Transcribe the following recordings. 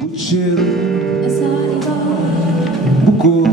Bucheru Bucol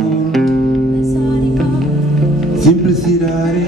Simplicidade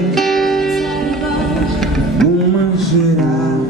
Uma geral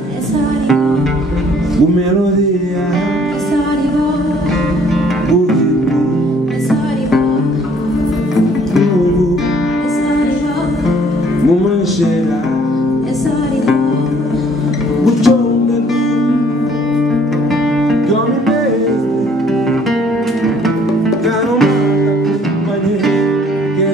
Uma melodia Uma geral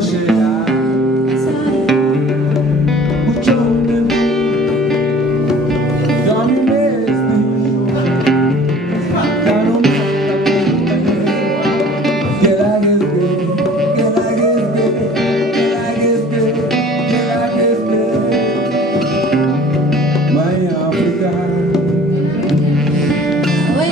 worship.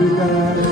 began.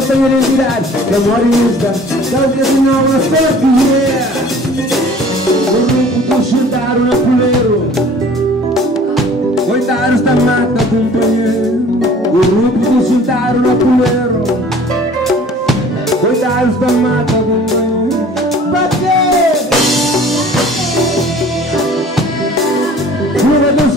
não tenho identidade, só que talvez não a sabia.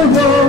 over.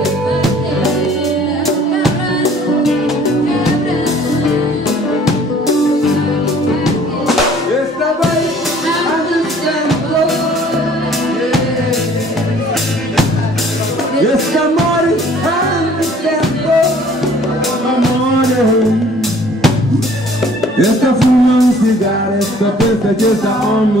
Esta fumancidad, essa pesadeza on mi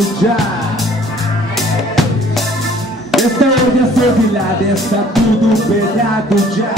Esta olha servilada, está tudo pegado já.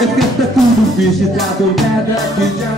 Esqueça tá tudo visitado, pedra que já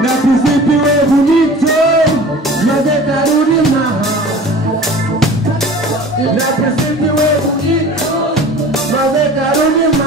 Na princípio é, é bonito, mas é caro demais Na princípio é bonito, mas é caro demais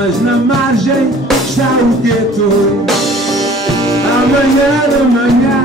mas na margem está o gueto. É amanhã amanhã manhã,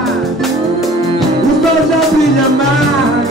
o sol já brilha mais.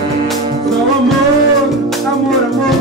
Só amor, amor, amor,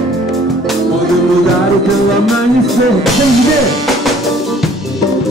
pode mudar o que eu amanhecer. Vamos ver,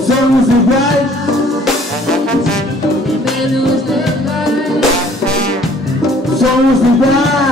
somos iguais. Somos iguais.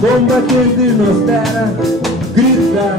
Vamos bater de nos dera, grita,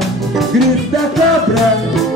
grita cobra.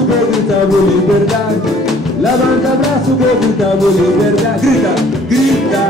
brazo que gritamos libertad. Levanta brazo que gritamos libertad. Grita, grita.